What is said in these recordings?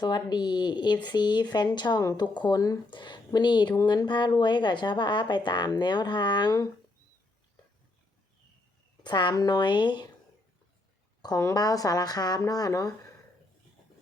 สวัสดี FC แฟนช่องทุกคนมื้อนี้ถุงเงินพารวยกับชาพระอาไปตามแนวทางสามน้อย ของบ้าสารคามเนาะค่ะเนาะ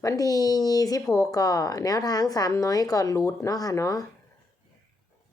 วันที่ยี่สิบหกก็แนวทางสามน้อยก็หลุดเนาะค่ะเนาะ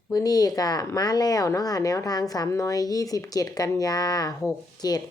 มื้อนี้ก็มาแล้วเนาะค่ะ แนวทางสามน้อยยี่สิบเจ็ดกันยาหกเจ็ด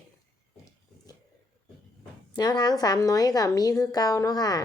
แนวทางสามน้อยก็มีคือเก่าเนาะค่ะ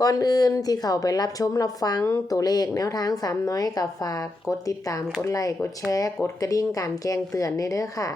ก่อนอื่นที่เขาไปรับชมรับฟังตัวเลขแนวทางสามน้อยกับฝากกดติดตามกดไลค์กดแชร์ กดกระดิ่งการแจ้งเตือนในเด้อค่ะ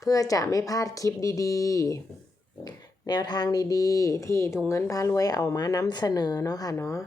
เพื่อจะไม่พลาดคลิปดีๆ แนวทางดีๆ ที่ถุงเงินพารวยเอามานำเสนอเนาะค่ะเนาะ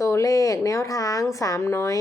ตัวเลขแนวทางสามน้อย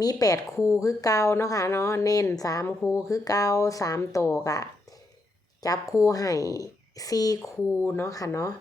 มีแปดคูคือเก้าเนาะค่ะเนาะเน้นสามคูคือเก้าสามโตวกะ จับคู่ให้สี่คูเนาะค่ะเนาะ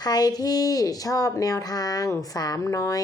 ใครที่ชอบแนวทางสามน้อย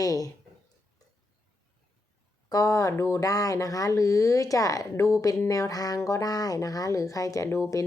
ก็ดูได้นะคะ หรือจะดูเป็นแนวทางก็ได้นะคะ หรือใครจะดูเป็น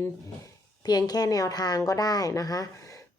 เพียงแค่แนวทางก็ได้นะคะ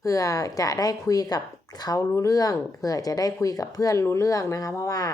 เพื่อจะได้คุยกับเขารู้เรื่องเพื่อจะได้คุยกับเพื่อนรู้เรื่องนะคะ เพราะว่า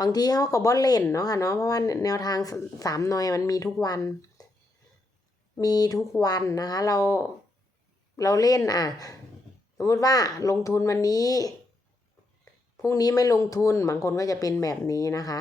บางทีเขาก็บ่เล่นเนาะค่ะเนาะเพราะว่าแนวทางสามหน่อยมันมีทุกวัน มีทุกวันนะคะเราเราเล่นอะ สมมติว่าลงทุนวันนี้พรุ่งนี้ไม่ลงทุนบางคนก็จะเป็นแบบนี้นะคะ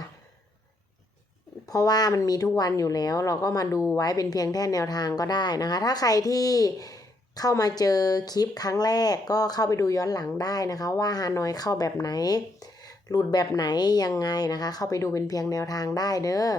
เพราะว่ามันมีทุกวันอยู่แล้ว เราก็มาดูไว้เป็นเพียงแค่แนวทางก็ได้นะคะ ถ้าใครที่เข้ามาเจอคลิปครั้งแรกก็เข้าไปดูย้อนหลังได้นะคะ ว่าฮานอยเข้าแบบไหน หลุดแบบไหนยังไงนะคะ เข้าไปดูเป็นเพียงแนวทางได้เด้อ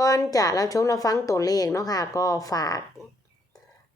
ก่อนจะรับชมรับฟังตัวเลขเนาะค่ะก็ฝาก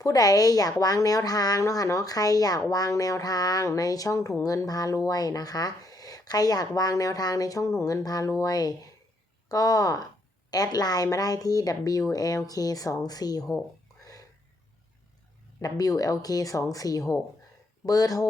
ผู้ใดอยากวางแนวทางเนาะค่ะเนาะใครอยากวางแนวทางในช่องถุงเงินพารวยนะคะ ใครอยากวางแนวทางในช่องถุงเงินพารวย ก็แอดไลน์มาได้ที่ WLK 2 4 6 WLK 2 4 6 เบอร์โทร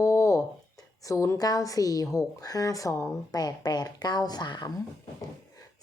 0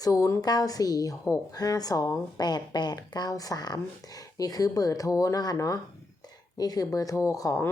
0 9 4 6 5 2 8 8 9 3 นี่คือเบอร์โทรเนาะค่ะเนาะนี่คือเบอร์โทรของ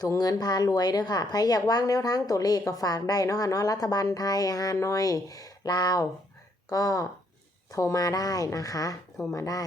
ถุงเงินพารวยเด้อค่ะใครอยากว่างแนวทางตัวเลขก็ฝากได้เนาะค่ะเนาะรัฐบาลไทยฮานอยลาว ก็โทรมาได้นะคะ โทรมาได้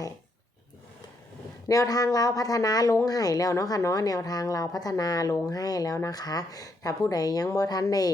แนวทางเราพัฒนาลงให้แล้วเนาะค่ะเนาะแนวทางเราพัฒนาลงให้แล้วนะคะ ถ้าผู้ใดยังบ่ทันได้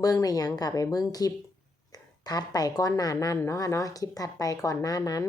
เบิ่งในยังก็ไปเบิ่งคลิป ถัดไปก่อนหน้านั้นเนาะเนาะคลิปถัดไปก่อนหน้านั้น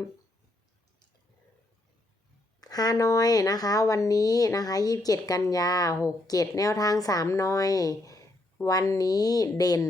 ฮานอยนะคะวันนี้นะคะยี่สิบเจ็ดกันยาหกเจ็ดแนวทางสามนอย วันนี้เด่น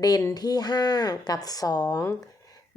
เด่นที่ห้ากับสอง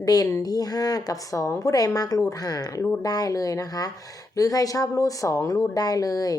เด่นที่ห้ากับสองผู้ใดมักรูดหารูดได้เลยนะคะ หรือใครชอบรูดสองรูดได้เลย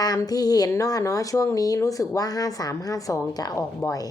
ตามที่เห็นเนาะเนาะช่วงนี้รู้สึกว่าห้าสามห้าสองจะออกบ่อย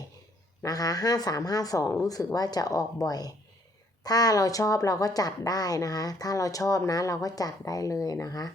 นะคะห้าสามห้าสองรู้สึกว่าจะออกบ่อย ถ้าเราชอบเราก็จัดได้นะคะ ถ้าเราชอบนะเราก็จัดได้เลยนะคะ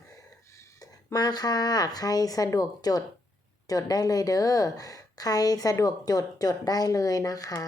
มาค่ะ ใครสะดวกจดจดได้เลยเด้อ ใครสะดวกจดจดได้เลยนะคะ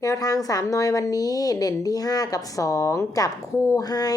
แนวทางสามนอยวันนี้เด่นที่ห้ากับสองจับคู่ให้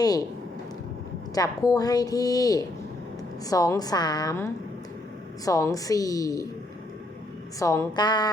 จับคู่ให้ที่สองสามสอง สองเก้า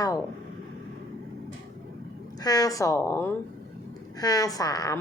ห้าสองห้าสาม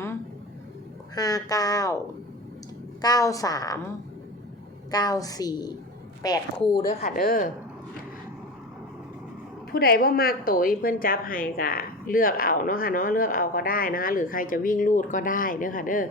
ห้าเก้าเก้าสามเก้าสี่แปดคูเด้อค่ะเด้อผู้ใดว่ามากโตยเพื่อนจับให้กะเลือกเอาเนาะค่ะเนาะเลือกเอาก็ได้นะคะ หรือใครจะวิ่งลูดก็ได้เด้อค่ะเด้อ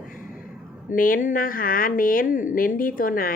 เน้นนะคะ เน้น เน้นที่ตัวไหน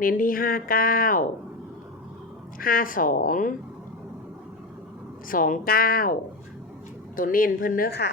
เน้นที่ห้าเก้า ห้าสองสองเก้าตัวเน้นเพิ่นเนื้อค่ะ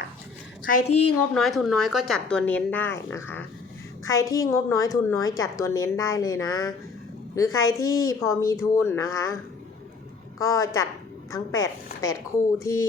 ใครที่งบน้อยทุนน้อยก็จัดตัวเน้นได้นะคะ ใครที่งบน้อยทุนน้อยจัดตัวเน้นได้เลยนะ หรือใครที่พอมีทุนนะคะ ก็จัดทั้งแปดแปดคู่ที่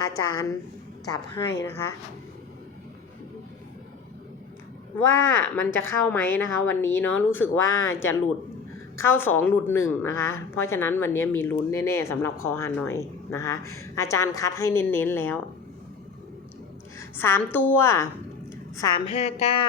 อาจารย์จับให้นะคะ ว่ามันจะเข้าไหมนะคะ วันนี้เนาะรู้สึกว่าจะหลุด เข้าสองหลุดหนึ่งนะคะ เพราะฉะนั้นวันนี้มีลุ้นแน่ๆสำหรับคอฮานอยนะคะ อาจารย์คัดให้เน้นๆแล้วสามตัวสามห้าเก้า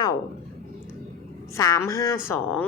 สามห้าสอง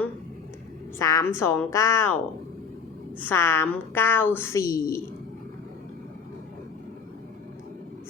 สามสองเก้าสามเก้าสี่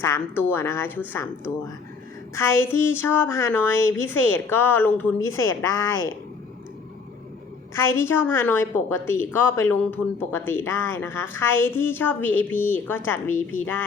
สามตัวนะคะ ชุดสามตัว ใครที่ชอบฮานอยพิเศษก็ลงทุนพิเศษได้ ใครที่ชอบฮานอยปกติก็ไปลงทุนปกติได้นะคะ ใครที่ชอบ VIP ก็จัด VIP ได้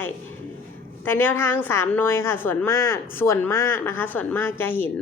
แต่แนวทางสามนอยค่ะ ส่วนมากส่วนมากนะคะ ส่วนมากจะเห็น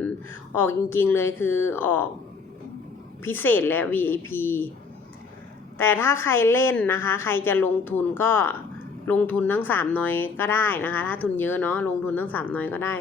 ออกจริงๆเลยคือออกพิเศษและ VIP แต่ถ้าใครเล่นนะคะ ใครจะลงทุนก็ลงทุนทั้งสามนอยก็ได้นะคะ ถ้าทุนเยอะเนาะลงทุนทั้งสามนอยก็ได้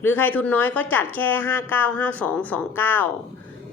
หรือใครทุนน้อยก็จัดแค่ห้าเก้าห้าสองสองเก้า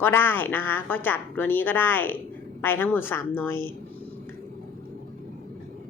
ก็ได้นะคะ ก็จัดตัวนี้ก็ได้ไปทั้งหมดสามนอย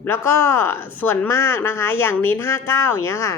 แล้วก็ส่วนมากนะคะ อย่างเน้นห้าเก้าอย่างเงี้ยค่ะ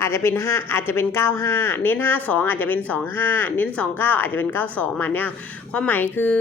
อาจจะเป็นห้าอาจจะเป็นเก้าห้าเน้นห้าสองอาจจะเป็นสองห้าเน้นสองเก้าอาจจะเป็นเก้าสองมันเนี่ยความหมายคือ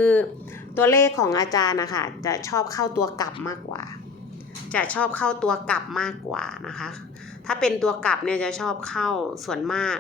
ตัวเลขของอาจารย์นะคะจะชอบเข้าตัวกลับมากกว่า จะชอบเข้าตัวกลับมากกว่านะคะ ถ้าเป็นตัวกลับเนี่ยจะชอบเข้าส่วนมาก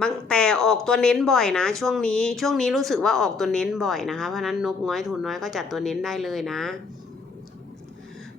บางแต่ออกตัวเน้นบ่อยนะ ช่วงนี้ช่วงนี้รู้สึกว่าออกตัวเน้นบ่อยนะคะ เพราะนั้นนบน้อยทุนน้อยก็จัดตัวเน้นได้เลยนะ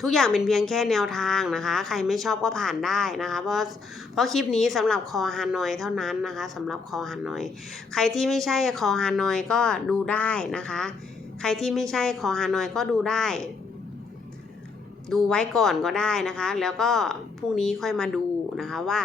ทุกอย่างเป็นเพียงแค่แนวทางนะคะ ใครไม่ชอบก็ผ่านได้นะคะ เพราะเพราะคลิปนี้สำหรับคอฮานอยเท่านั้นนะคะสำหรับคอฮานอย ใครที่ไม่ใช่คอฮานอยก็ดูได้นะคะ ใครที่ไม่ใช่คอฮานอยก็ดูได้ ดูไว้ก่อนก็ได้นะคะ แล้วก็พรุ่งนี้ค่อยมาดูนะคะว่า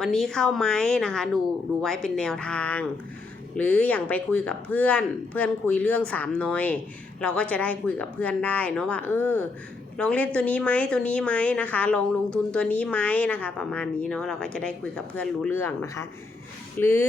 วันนี้เข้าไหมนะคะ ดูดูไว้เป็นแนวทาง หรืออย่างไปคุยกับเพื่อน เพื่อนคุยเรื่องสามนอย เราก็จะได้คุยกับเพื่อนได้เนาะว่า เออ ลองเล่นตัวนี้ไหมตัวนี้ไหมนะคะ ลองลงทุนตัวนี้ไหมนะคะ ประมาณนี้เนาะเราก็จะได้คุยกับเพื่อนรู้เรื่องนะคะ หรือ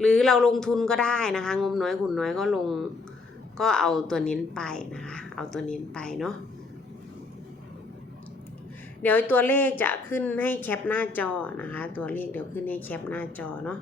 หรือเราลงทุนก็ได้นะคะงบน้อยคุณน้อยก็ลงก็เอาตัวเน้นไปนะคะ เอาตัวเน้นไปเนาะ เดี๋ยวตัวเลขจะขึ้นให้แคปหน้าจอนะคะ ตัวเลขเดี๋ยวขึ้นให้แคปหน้าจอเนาะ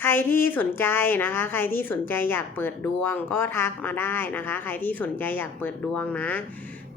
ใครที่สนใจนะคะ ใครที่สนใจอยากเปิดดวงก็ทักมาได้นะคะ ใครที่สนใจอยากเปิดดวงนะ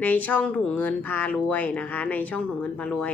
ในช่องถุงเงินพารวยนะคะ ในช่องถุงเงินพารวย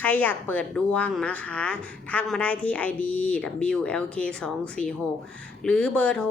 ใครอยากเปิดดวงนะคะ ทักมาได้ที่ ID WLK 2 4 6 หรือเบอร์โทร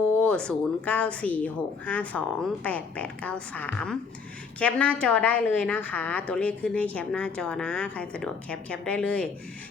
0 9 4 6 5 2 8 8 9 3 แคปหน้าจอได้เลยนะคะ ตัวเลขขึ้นให้แคปหน้าจอนะ ใครสะดวกแคปแคปได้เลย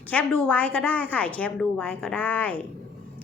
แคปดูไว้ก็ได้ค่ะ แคปดูไว้ก็ได้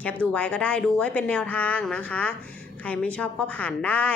แคปดูไว้ก็ได้ดูไว้เป็นแนวทางนะคะ ใครไม่ชอบก็ผ่านได้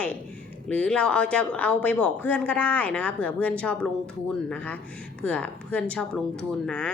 หรือเราเอาจะเอาไปบอกเพื่อนก็ได้นะคะ เผื่อเพื่อนชอบลงทุนนะคะ เผื่อเพื่อนชอบลงทุนนะ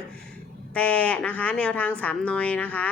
แต่นะคะแนวทางสามนอยนะคะ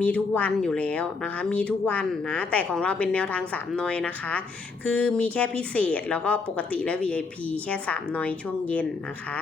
มีทุกวันอยู่แล้วนะคะ มีทุกวันนะ แต่ของเราเป็นแนวทางสามนอยนะคะ คือมีแค่พิเศษแล้วก็ปกติและ VIP แค่สามนอยช่วงเย็นนะคะ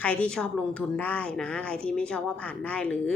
ใครที่ชอบลงทุนได้นะ ใครที่ไม่ชอบก็ผ่านได้หรือ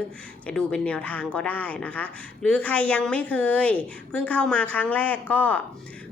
จะดูเป็นแนวทางก็ได้นะคะ หรือใครยังไม่เคย เพิ่งเข้ามาครั้งแรกก็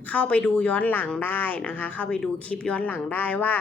เข้าไปดูย้อนหลังได้นะคะ เข้าไปดูคลิปย้อนหลังได้ว่า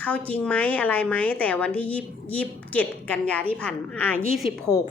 เข้าจริงไหมอะไรไหมแต่วันที่ยี่ยี่เจ็ดกันยาที่ผ่านอ่ายี่สิบหก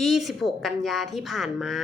ยี่สิบหกกันยาที่ผ่านมา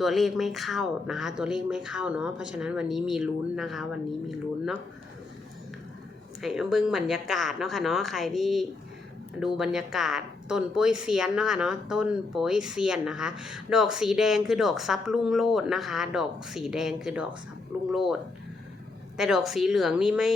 ตัวเลขไม่เข้านะคะ ตัวเลขไม่เข้าเนาะเพราะฉะนั้นวันนี้มีลุ้นนะคะ วันนี้มีลุ้นเนาะ ให้เบิ่งบรรยากาศเนาะค่ะเนาะใครที่ดูบรรยากาศต้นป้ยเซียนเนาะค่ะเนาะต้นป้ยเซียนนะคะ ดอกสีแดงคือดอกซับลุ่งโลดนะคะ ดอกสีแดงคือดอกซับลุ่งโลด แต่ดอกสีเหลืองนี่ไม่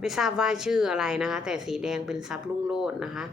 ไม่ทราบว่าชื่ออะไรนะคะ แต่สีแดงเป็นซับลุ่งโลดนะคะ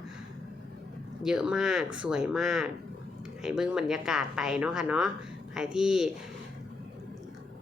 เยอะมากสวยมาก ให้เบิ้งบรรยากาศไปเนาะค่ะเนาะใครที่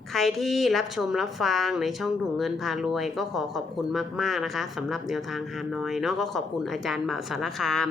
ใครที่รับชมรับฟังในช่องถุงเงินพารวย ก็ขอขอบคุณมาก ๆ นะคะสำหรับแนวทางฮานอยเนาะก็ขอบคุณอาจารย์บ่าวสารคาม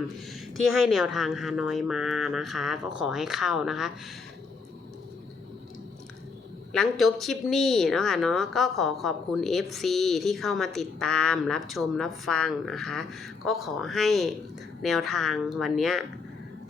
ที่ให้แนวทางฮานอยมานะคะ ก็ขอให้เข้านะคะ หลังจบชิปนี้เนาะค่ะเนาะก็ขอขอบคุณ FC ที่เข้ามาติดตามรับชมรับฟังนะคะ ก็ขอให้แนวทางวันเนี้ย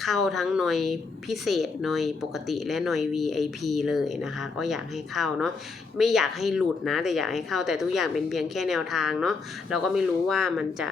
เข้าทั้งหน่วยพิเศษหน่วยปกติและหน่วย VIP เลยนะคะ ก็อยากให้เข้าเนาะไม่อยากให้หลุดนะ แต่อยากให้เข้าแต่ทุกอย่างเป็นเพียงแค่แนวทางเนาะเราก็ไม่รู้ว่ามันจะ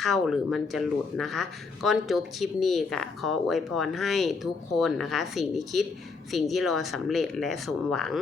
เข้าหรือมันจะหลุดนะคะก้อนจบคลิปนี้ก็ขออวยพรให้ทุกคนนะคะ สิ่งที่คิดสิ่งที่รอสำเร็จและสมหวัง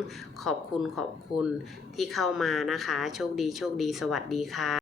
ขอบคุณขอบคุณที่เข้ามานะคะ โชคดีโชคดีสวัสดีค่ะ